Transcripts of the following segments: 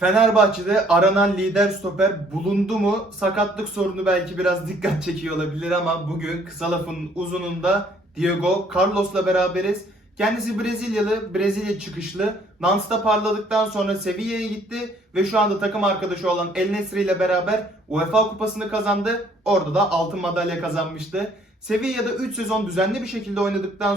Fenerbahçe'de aranan lider stoper bulundu mu? Sakatlık sorunu belki biraz dikkat çekiyor olabilir ama bugün kısa lafın uzununda Diego Carlos'la beraberiz. Kendisi Brezilyalı, Brezilya çıkışlı. Nance'da parladıktan sonra Sevilla'ya gitti ve şu anda takım arkadaşı olan El Nesri ile beraber UEFA kupasını kazandı. Orada da altın madalya kazanmıştı. Sevilla'da 3 sezon düzenli bir şekilde oynadıktan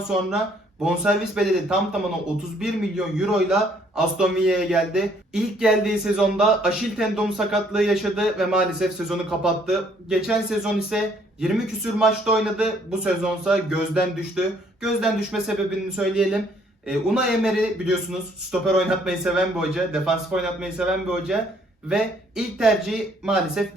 sonra bonservis bedeli tam tamına 31 milyon euro ile Aston Villa'ya geldi. İlk geldiği sezonda Aşil tendonu sakatlığı yaşadı ve maalesef sezonu kapattı. Geçen sezon ise 20 küsür maçta oynadı. Bu sezonsa gözden düştü. Gözden düşme sebebini söyleyelim. Ee, Unai Emery biliyorsunuz stoper oynatmayı seven bir hoca, defansif oynatmayı seven bir hoca ve ilk tercihi maalesef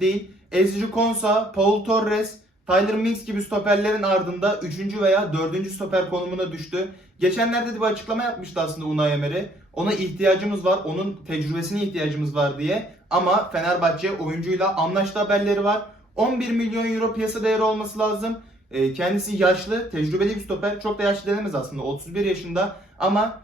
değil. Ezri Konsa, Paul Torres, Tyler Mings gibi stoperlerin ardında 3. veya 4. stoper konumuna düştü. Geçenlerde de bir açıklama yapmıştı aslında Unai Emery. Ona ihtiyacımız var, onun tecrübesine ihtiyacımız var diye. Ama Fenerbahçe oyuncuyla anlaştı haberleri var. 11 milyon euro piyasa değeri olması lazım. E, Kendisi yaşlı, tecrübeli bir stoper. Çok da yaşlı denemez aslında. 31 yaşında. Ama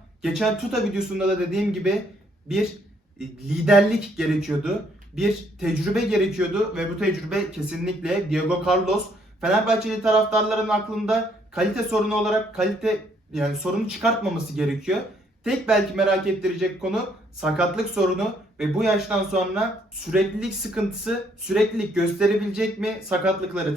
geçen Tuta videosunda da dediğim gibi bir e, liderlik gerekiyordu. Bir tecrübe gerekiyordu ve bu tecrübe kesinlikle Diego Carlos Fenerbahçeli taraftarların aklında kalite sorunu olarak kalite yani sorunu çıkartmaması gerekiyor. Tek belki merak ettirecek konu sakatlık sorunu ve bu yaştan sonra süreklilik sıkıntısı süreklilik gösterebilecek mi? Sakatlıkları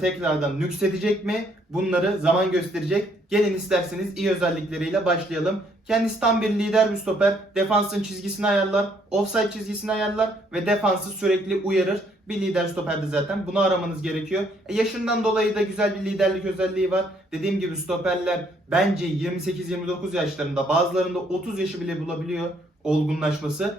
tekrardan nüksedecek mi? Bunları zaman gösterecek. Gelin isterseniz iyi özellikleriyle başlayalım. Kendisi tam bir lider bir stoper. Defansın çizgisini ayarlar, offside çizgisini ayarlar ve defansı sürekli uyarır. Bir lider stoperde zaten. Bunu aramanız gerekiyor. E, yaşından dolayı da güzel bir liderlik özelliği var. Dediğim gibi stoperler bence 28-29 yaşlarında bazılarında 30 yaşı bile bulabiliyor olgunlaşması.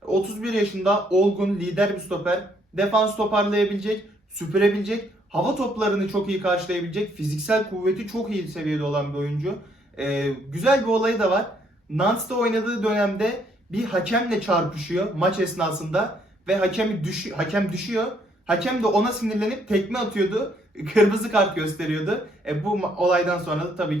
31 yaşında olgun lider bir stoper. Defans toparlayabilecek, süpürebilecek, hava toplarını çok iyi karşılayabilecek, fiziksel kuvveti çok iyi seviyede olan bir oyuncu. Ee, güzel bir olayı da var. Nance'da oynadığı dönemde bir hakemle çarpışıyor maç esnasında ve hakemi düş hakem düşüyor. Hakem de ona sinirlenip tekme atıyordu. Kırmızı kart gösteriyordu. E, bu olaydan sonra da tabii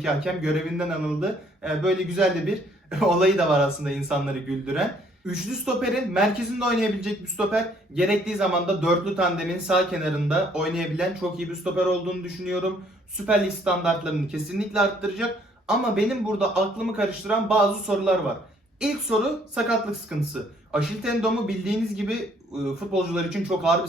ki hakem görevinden alındı. E, böyle güzel de bir olayı da var aslında insanları güldüren. Üçlü stoperin merkezinde oynayabilecek bir stoper. Gerektiği zaman da dörtlü tandemin sağ kenarında oynayabilen çok iyi bir stoper olduğunu düşünüyorum. Süper Lig standartlarını kesinlikle arttıracak. Ama benim burada aklımı karıştıran bazı sorular var. İlk soru sakatlık sıkıntısı. Aşil tendomu bildiğiniz gibi e, futbolcular için çok ağır bir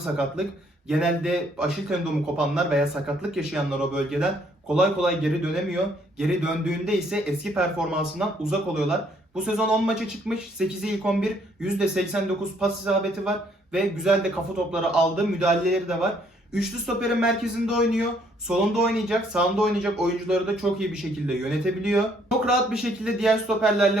sakatlık. Genelde aşil tendomu kopanlar veya sakatlık yaşayanlar o bölgeden kolay kolay geri dönemiyor. Geri döndüğünde ise eski performansından uzak oluyorlar. Bu sezon 10 maça çıkmış. 8'e ilk 11. %89 pas isabeti var. Ve güzel de kafa topları aldı. Müdahaleleri de var. Üçlü stoperin merkezinde oynuyor. Solunda oynayacak, sağında oynayacak oyuncuları da çok iyi bir şekilde yönetebiliyor. Çok rahat bir şekilde diğer stoperlerle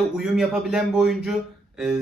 uyum yapabilen bir oyuncu. Ee,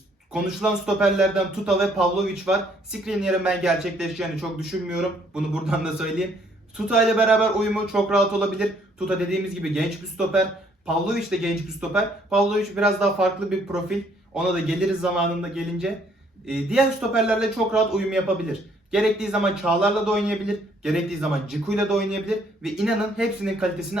konuşulan stoperlerden Tuta ve Pavlovic var. Skriniar'ın ben gerçekleşeceğini çok düşünmüyorum. Bunu buradan da söyleyeyim. Tuta ile beraber uyumu çok rahat olabilir. Tuta dediğimiz gibi genç bir stoper. Pavlovic de genç bir stoper. Pavlovic biraz daha farklı bir profil. Ona da geliriz zamanında gelince. Ee, diğer stoperlerle çok rahat uyum yapabilir. Gerektiği zaman Çağlar'la da oynayabilir. Gerektiği zaman Ciku'yla da oynayabilir. Ve inanın hepsinin kalitesini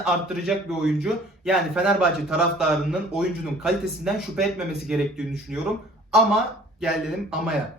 arttıracak bir oyuncu. Yani Fenerbahçe taraftarının oyuncunun kalitesinden şüphe etmemesi gerektiğini düşünüyorum. Ama gelelim amaya.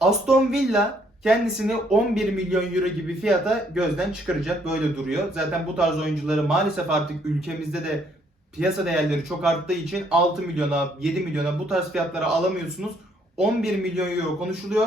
Aston Villa kendisini 11 milyon euro gibi fiyata gözden çıkaracak böyle duruyor. Zaten bu tarz oyuncuları maalesef artık ülkemizde de piyasa değerleri çok arttığı için 6 milyona 7 milyona bu tarz fiyatlara alamıyorsunuz. 11 milyon euro konuşuluyor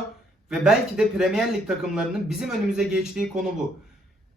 ve belki de Premier Lig takımlarının bizim önümüze geçtiği konu bu.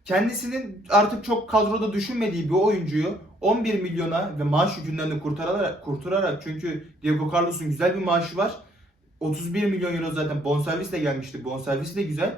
Kendisinin artık çok kadroda düşünmediği bir oyuncuyu 11 milyona ve maaş yükünden de kurtararak, kurtararak çünkü Diego Carlos'un güzel bir maaşı var. 31 milyon euro zaten bonservis de gelmişti. Bonservis de güzel.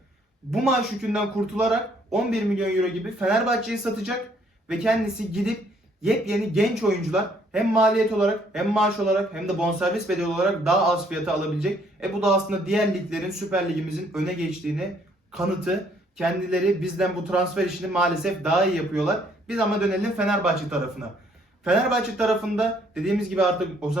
Bu maaş yükünden kurtularak 11 milyon euro gibi Fenerbahçe'yi satacak ve kendisi gidip yepyeni genç oyuncular hem maliyet olarak hem maaş olarak hem de bonservis bedeli olarak daha az fiyata alabilecek. E bu da aslında diğer liglerin Süper Ligimizin öne geçtiğini kanıtı. Kendileri bizden bu transfer işini maalesef daha iyi yapıyorlar. Biz ama dönelim Fenerbahçe tarafına. Fenerbahçe tarafında dediğimiz gibi artık Jose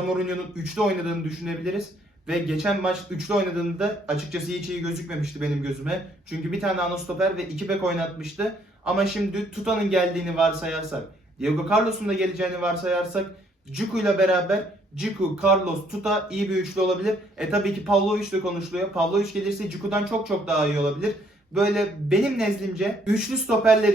Mourinho'nun üçlü oynadığını düşünebiliriz. Ve geçen maç üçlü oynadığında açıkçası hiç iyi gözükmemişti benim gözüme. Çünkü bir tane ana stoper ve iki bek oynatmıştı. Ama şimdi Tuta'nın geldiğini varsayarsak, Diego Carlos'un da geleceğini varsayarsak, Ciku ile beraber Ciku, Carlos, Tuta iyi bir üçlü olabilir. E tabii ki Pavlovic de konuşuluyor. Pavlovic gelirse Ciku'dan çok çok daha iyi olabilir. Böyle benim nezdimce üçlü stoperler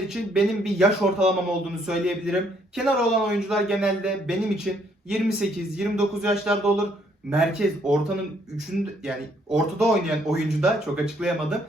için benim bir yaş ortalamam olduğunu söyleyebilirim. Kenar olan oyuncular genelde benim için 28-29 yaşlarda olur. Merkez ortanın üçünde yani ortada oynayan oyuncu da çok açıklayamadım.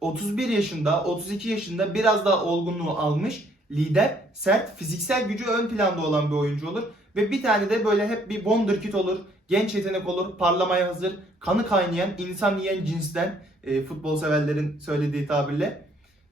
31 yaşında, 32 yaşında biraz daha olgunluğu almış lider, sert, fiziksel gücü ön planda olan bir oyuncu olur. Ve bir tane de böyle hep bir wonderkid olur, genç yetenek olur, parlamaya hazır, kanı kaynayan, insan yiyen cinsten e, futbol severlerin söylediği tabirle.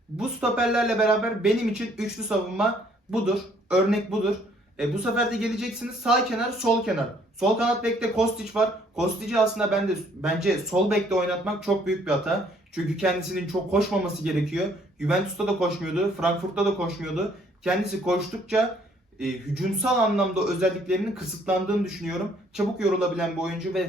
Bu stoperlerle beraber benim için üçlü savunma budur. Örnek budur. E, bu sefer de geleceksiniz sağ kenar, sol kenar. Sol kanat bekte Kostić var. Kostić'i aslında ben de bence sol bekte oynatmak çok büyük bir hata. Çünkü kendisinin çok koşmaması gerekiyor. Juventus'ta da koşmuyordu, Frankfurt'ta da koşmuyordu. Kendisi koştukça e, hücumsal anlamda özelliklerinin kısıtlandığını düşünüyorum. Çabuk yorulabilen bir oyuncu ve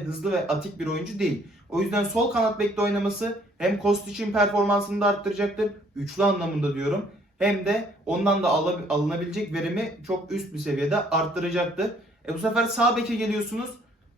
hızlı ve atik bir oyuncu değil. O yüzden sol kanat bekte oynaması hem Kostic'in performansını da arttıracaktır. Üçlü anlamında diyorum. Hem de ondan da al- alınabilecek verimi çok üst bir seviyede arttıracaktır. E bu sefer sağ beke geliyorsunuz.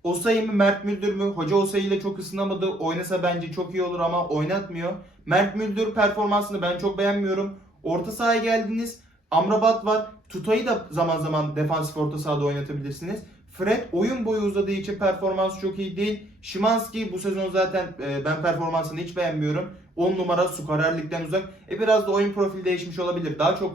Osayi mi Mert Müldür mü? Hoca Osayi ile çok ısınamadı. Oynasa bence çok iyi olur ama oynatmıyor. Mert Müldür performansını ben çok beğenmiyorum. Orta sahaya geldiniz. Amrabat var. Tutay'ı da zaman zaman defansif orta sahada oynatabilirsiniz. Fred oyun boyu uzadığı için performansı çok iyi değil. Şimanski bu sezon zaten e, ben performansını hiç beğenmiyorum. 10 numara skorerlikten uzak. E biraz da oyun profili değişmiş olabilir. Daha çok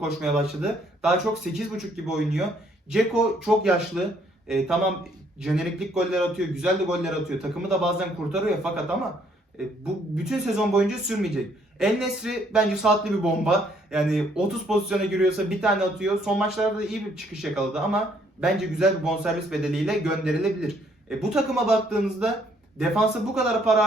koşmaya başladı. Daha çok 8.5 gibi oynuyor. Ceko çok yaşlı. E, tamam jeneriklik goller atıyor. Güzel de goller atıyor. Takımı da bazen kurtarıyor fakat ama e, bu bütün sezon boyunca sürmeyecek. El Nesri bence saatli bir bomba. Yani 30 pozisyona giriyorsa bir tane atıyor. Son maçlarda da iyi bir çıkış yakaladı ama bence güzel bir bonservis bedeliyle gönderilebilir. E, bu takıma baktığınızda defansa bu kadar para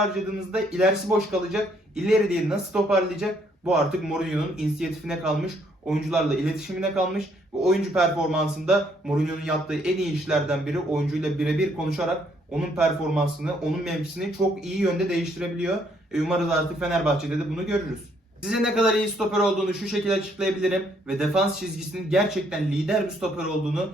harcadığınızda ilerisi boş kalacak. İleri değil nasıl toparlayacak? Bu artık Mourinho'nun inisiyatifine kalmış. Oyuncularla iletişimine kalmış. Ve oyuncu performansında Mourinho'nun yaptığı en iyi işlerden biri oyuncuyla birebir konuşarak onun performansını, onun mevkisini çok iyi yönde değiştirebiliyor. E, umarız artık Fenerbahçe'de de bunu görürüz. Size ne kadar iyi stoper olduğunu şu şekilde açıklayabilirim ve defans çizgisinin gerçekten lider bir stoper olduğunu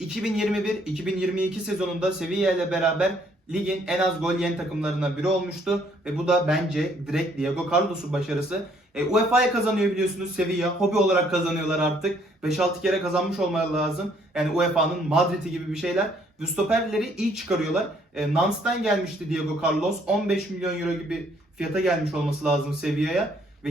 2021-2022 sezonunda Sevilla ile beraber ligin en az gol yiyen takımlarından biri olmuştu ve bu da bence direkt Diego Carlos'un başarısı. E, UEFA'ya kazanıyor biliyorsunuz Sevilla. Hobi olarak kazanıyorlar artık. 5-6 kere kazanmış olmaları lazım. Yani UEFA'nın Madrid'i gibi bir şeyler. Ve stoperleri iyi çıkarıyorlar. E, Nance'den gelmişti Diego Carlos. 15 milyon euro gibi fiyata gelmiş olması lazım Sevilla'ya. Ve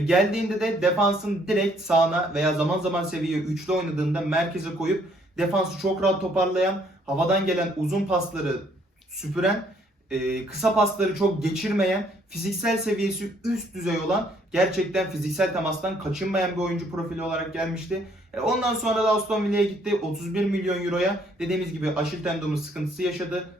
geldiğinde de defansın direkt sağına veya zaman zaman seviye üçlü oynadığında merkeze koyup defansı çok rahat toparlayan, havadan gelen uzun pasları süpüren, e, kısa pasları çok geçirmeyen, fiziksel seviyesi üst düzey olan, gerçekten fiziksel temastan kaçınmayan bir oyuncu profili olarak gelmişti. E, ondan sonra da Aston Villa'ya gitti 31 milyon euroya. Dediğimiz gibi Aşil tendonu sıkıntısı yaşadı.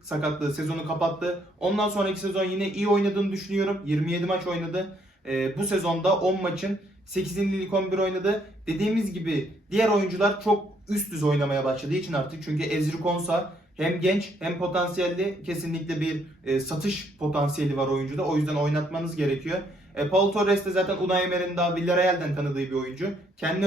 Sakatlığı sezonu kapattı. Ondan sonraki sezon yine iyi oynadığını düşünüyorum. 27 maç oynadı. E, bu sezonda 10 maçın 8'in lig 11 oynadı. Dediğimiz gibi diğer oyuncular çok üst düzey oynamaya başladığı için artık çünkü Ezri Konsa hem genç hem potansiyelli kesinlikle bir e, satış potansiyeli var oyuncuda. O yüzden oynatmanız gerekiyor. E, Paul Torres de zaten Unai Emery'nin daha Villarreal'den tanıdığı bir oyuncu. Kendi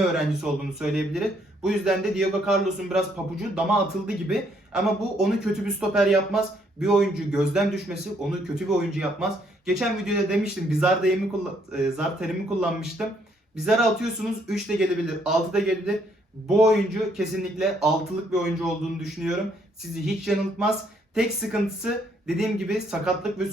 öğrencisi olduğunu söyleyebiliriz. Bu yüzden de Diego Carlos'un biraz papucu dama atıldı gibi. Ama bu onu kötü bir stoper yapmaz. Bir oyuncu gözden düşmesi onu kötü bir oyuncu yapmaz. Geçen videoda demiştim. Bizar deyimi kullan, e, zar terimi kullanmıştım. Bizar'a atıyorsunuz 3 de gelebilir, 6 da gelebilir. Bu oyuncu kesinlikle altılık bir oyuncu olduğunu düşünüyorum. Sizi hiç yanıltmaz. Tek sıkıntısı dediğim gibi sakatlık ve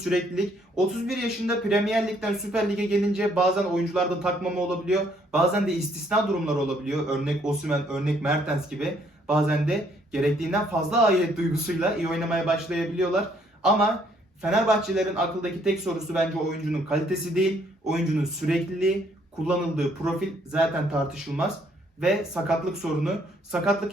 süreklilik. 31 yaşında Premier Lig'den Süper Lig'e gelince bazen oyuncularda takmama olabiliyor. Bazen de istisna durumlar olabiliyor. Örnek Osimhen, örnek Mertens gibi. Bazen de gerektiğinden fazla aidiyet duygusuyla iyi oynamaya başlayabiliyorlar. Ama Fenerbahçelerin akıldaki tek sorusu bence oyuncunun kalitesi değil. Oyuncunun sürekliliği, kullanıldığı profil zaten tartışılmaz ve sakatlık sorunu. Sakatlık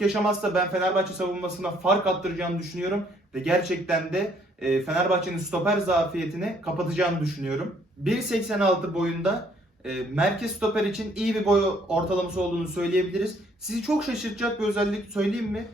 yaşamazsa ben Fenerbahçe savunmasına fark attıracağını düşünüyorum ve gerçekten de e, Fenerbahçe'nin stoper zafiyetini kapatacağını düşünüyorum. 1.86 boyunda e, merkez stoper için iyi bir boy ortalaması olduğunu söyleyebiliriz. Sizi çok şaşırtacak bir özellik söyleyeyim mi?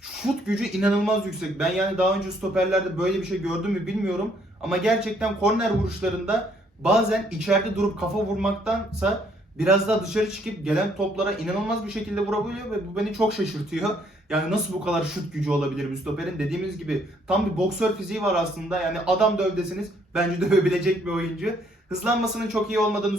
Şut gücü inanılmaz yüksek. Ben yani daha önce stoperlerde böyle bir şey gördüm mü bilmiyorum. Ama gerçekten korner vuruşlarında bazen içeride durup kafa vurmaktansa biraz daha dışarı çıkıp gelen toplara inanılmaz bir şekilde vurabiliyor ve bu beni çok şaşırtıyor. Yani nasıl bu kadar şut gücü olabilir bir stoperin? Dediğimiz gibi tam bir boksör fiziği var aslında. Yani adam dövdesiniz bence dövebilecek bir oyuncu. Hızlanmasının çok iyi olmadığını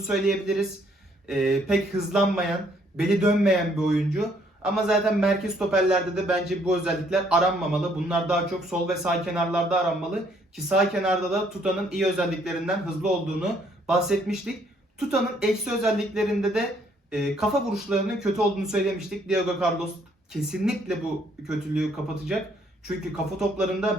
söyleyebiliriz. Ee, pek hızlanmayan, beli dönmeyen bir oyuncu. Ama zaten merkez stoperlerde de bence bu özellikler aranmamalı. Bunlar daha çok sol ve sağ kenarlarda aranmalı. Ki sağ kenarda da Tuta'nın iyi özelliklerinden hızlı olduğunu bahsetmiştik. Tuta'nın eksi özelliklerinde de e, kafa vuruşlarının kötü olduğunu söylemiştik. Diego Carlos kesinlikle bu kötülüğü kapatacak. Çünkü kafa toplarında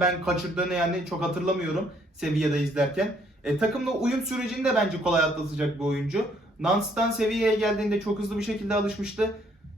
ben kaçırdığını yani çok hatırlamıyorum Sevilla'da izlerken. E, takımla uyum sürecini de bence kolay atlatacak bir oyuncu. Nance'dan Sevilla'ya geldiğinde çok hızlı bir şekilde alışmıştı.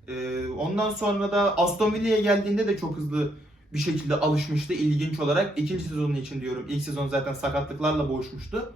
E, ondan sonra da Aston Villa'ya geldiğinde de çok hızlı bir şekilde alışmıştı ilginç olarak. İkinci sezonu için diyorum. İlk sezon zaten sakatlıklarla boğuşmuştu.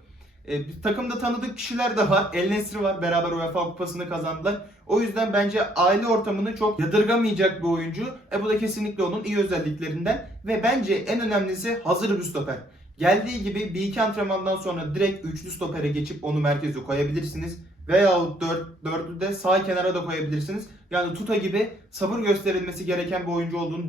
E, takımda tanıdık kişiler de var. El Nesri var. Beraber UEFA Kupası'nı kazandılar. O yüzden bence aile ortamını çok yadırgamayacak bir oyuncu. E bu da kesinlikle onun iyi özelliklerinden. Ve bence en önemlisi hazır bir stoper. Geldiği gibi bir iki antrenmandan sonra direkt üçlü stopere geçip onu merkeze koyabilirsiniz. Veyahut dört, dördü de sağ kenara da koyabilirsiniz. Yani Tuta gibi sabır gösterilmesi gereken bir oyuncu olduğunu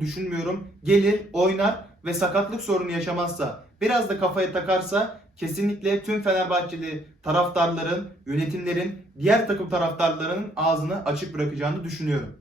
düşünmüyorum. Gelir, oynar ve sakatlık sorunu yaşamazsa, biraz da kafaya takarsa kesinlikle tüm Fenerbahçeli taraftarların, yönetimlerin, diğer takım taraftarlarının ağzını açık bırakacağını düşünüyorum.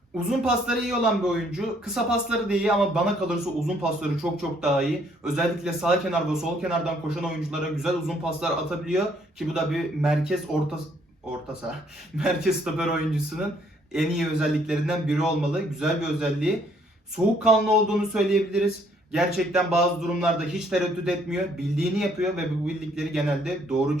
Uzun pasları iyi olan bir oyuncu. Kısa pasları da iyi ama bana kalırsa uzun pasları çok çok daha iyi. Özellikle sağ kenar ve sol kenardan koşan oyunculara güzel uzun paslar atabiliyor. Ki bu da bir merkez orta orta saha, merkez stoper oyuncusunun en iyi özelliklerinden biri olmalı. Güzel bir özelliği. Soğukkanlı olduğunu söyleyebiliriz. Gerçekten bazı durumlarda hiç tereddüt etmiyor. Bildiğini yapıyor ve bu bildikleri genelde doğru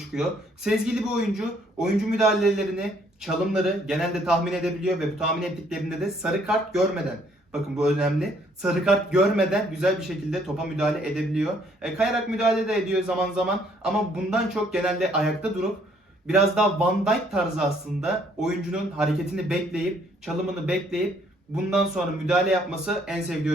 çıkıyor. Sezgili bir oyuncu. Oyuncu müdahalelerini, çalımları genelde tahmin edebiliyor ve bu tahmin ettiklerinde de sarı kart görmeden Bakın bu önemli. Sarı kart görmeden güzel bir şekilde topa müdahale edebiliyor. E, kayarak müdahale de ediyor zaman zaman ama bundan çok genelde ayakta durup biraz daha Van Dijk tarzı aslında oyuncunun hareketini bekleyip, çalımını bekleyip bundan sonra müdahale yapması en sevdiği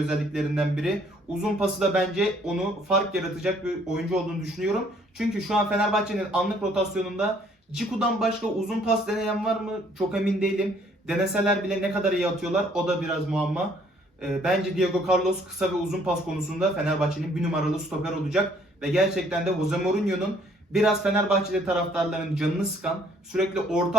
özelliklerinden biri. Uzun pası da bence onu fark yaratacak bir oyuncu olduğunu düşünüyorum. Çünkü şu an Fenerbahçe'nin anlık rotasyonunda Ciku'dan başka uzun pas deneyen var mı? Çok emin değilim. Deneseler bile ne kadar iyi atıyorlar o da biraz muamma. Ee, bence Diego Carlos kısa ve uzun pas konusunda Fenerbahçe'nin bir numaralı stoper olacak. Ve gerçekten de Jose Mourinho'nun biraz Fenerbahçeli taraftarların canını sıkan sürekli orta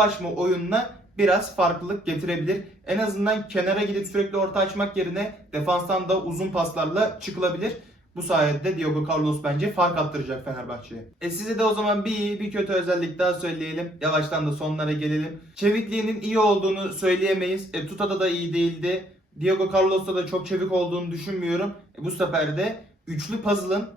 açma oyununa biraz farklılık getirebilir. En azından kenara gidip sürekli orta açmak yerine defanstan da uzun paslarla çıkılabilir. Bu sayede Diego Carlos bence fark attıracak Fenerbahçe'ye. E size de o zaman bir iyi bir kötü özellik daha söyleyelim. Yavaştan da sonlara gelelim. Çevikliğinin iyi olduğunu söyleyemeyiz. E, Tuta'da da iyi değildi. Diego Carlos'ta da çok çevik olduğunu düşünmüyorum. E, bu sefer de üçlü puzzle'ın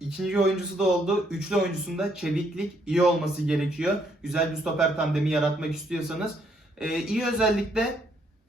ikinci oyuncusu da oldu. Üçlü oyuncusunda çeviklik iyi olması gerekiyor. Güzel bir stoper tandemi yaratmak istiyorsanız. E, iyi özellikle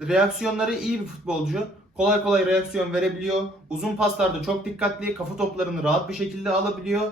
reaksiyonları iyi bir futbolcu. Kolay kolay reaksiyon verebiliyor. Uzun paslarda çok dikkatli. Kafa toplarını rahat bir şekilde alabiliyor.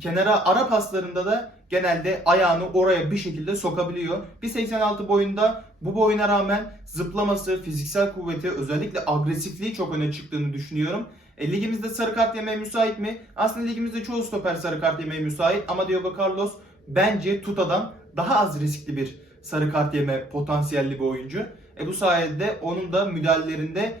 Kenara ara paslarında da genelde ayağını oraya bir şekilde sokabiliyor. 1.86 boyunda bu boyuna rağmen zıplaması, fiziksel kuvveti, özellikle agresifliği çok öne çıktığını düşünüyorum. E, ligimizde sarı kart yemeye müsait mi? Aslında ligimizde çoğu stoper sarı kart yemeye müsait ama Diego Carlos bence Tuta'dan daha az riskli bir sarı kart yeme potansiyelli bir oyuncu. E bu sayede onun da müdahalelerinde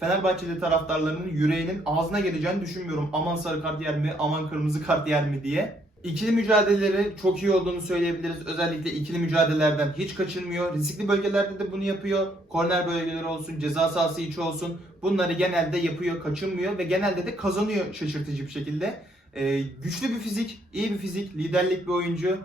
Fenerbahçeli taraftarlarının yüreğinin ağzına geleceğini düşünmüyorum. Aman sarı kart yer mi, aman kırmızı kart yer mi diye. İkili mücadeleleri çok iyi olduğunu söyleyebiliriz. Özellikle ikili mücadelelerden hiç kaçınmıyor. Riskli bölgelerde de bunu yapıyor. Korner bölgeleri olsun, ceza sahası içi olsun. Bunları genelde yapıyor, kaçınmıyor ve genelde de kazanıyor şaşırtıcı bir şekilde. Ee, güçlü bir fizik, iyi bir fizik, liderlik bir oyuncu.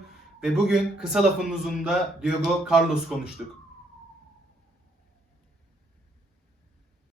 Ve bugün kısa lafın uzununda Diego Carlos konuştuk.